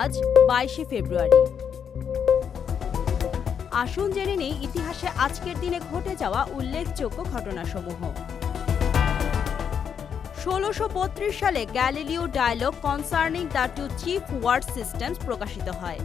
আজ বাইশে ফেব্রুয়ারি। আসুন জেনে নেই ইতিহাসে আজকের দিনে ঘটে যাওয়া উল্লেখযোগ্য ঘটনাসমূহ। ষোলোশো সালে Galileo dialogue concerning the two chief world systems প্রকাশিত হয়।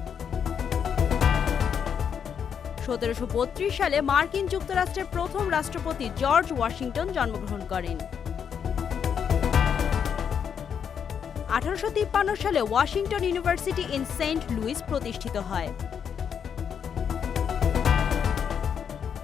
সতেরোশো বত্রিশ সালে মার্কিন যুক্তরাষ্ট্রের প্রথম রাষ্ট্রপতি জর্জ ওয়াশিংটন জন্মগ্রহণ করেন। আঠারোশো তিপ্পান্ন সালে Washington University in Saint Louis প্রতিষ্ঠিত হয়।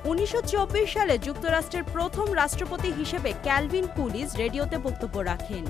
উনিশশো চব্বিশ সালে যুক্তরাষ্ট্রের প্রথম রাষ্ট্রপতি হিসেবে ক্যালভিন পুলিস রেডিওতে বক্তব্য রাখেন।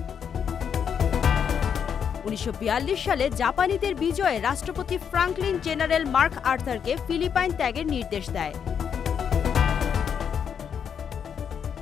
উনিশশো বিয়াল্লিশ সালে জাপানিদের বিজয়ে রাষ্ট্রপতি ফ্রাঙ্কলিন জেনারেল মার্ক আর্থারকে ফিলিপাইন ত্যাগের নির্দেশ দেয়।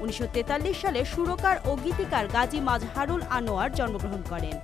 উনিশশো তেতাল্লিশ সালে সুরকার ও গীতিকার গাজী মাজহারুল আনোয়ার জন্মগ্রহণ করেন।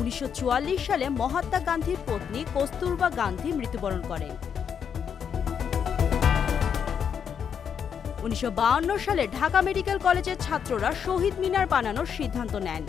উনিশশো চুয়াল্লিশ সালে মহাত্মা গান্ধীর পত্নী কস্তুরবা গান্ধী মৃত্যুবরণ করেন। উনিশশো সালে ঢাকা মেডিকেল কলেজের ছাত্ররা শহীদ মিনার বানানোর সিদ্ধান্ত নেন।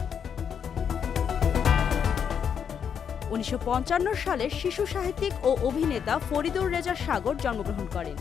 উনিশশো পঞ্চান্ন সালে শিশু সাহিত্যিক ও অভিনেতা ফরিদুর রেজা সাগর জন্মগ্রহণ করেন।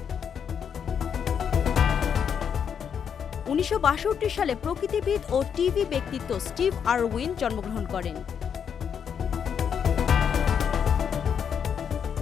উনিশশো সালে প্রকৃতিবিদ ও টিভি ব্যক্তিত্ব স্টিভ আরউইন জন্মগ্রহণ করেন।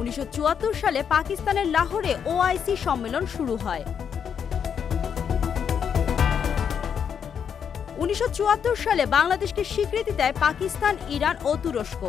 উনিশশো চুয়াত্তর সালে পাকিস্তানের লাহোরে ওআইসি সম্মেলন শুরু হয়। উনিশশো চুয়াত্তর সালে বাংলাদেশকে স্বীকৃতি দেয় পাকিস্তান, ইরান ও তুরস্ক।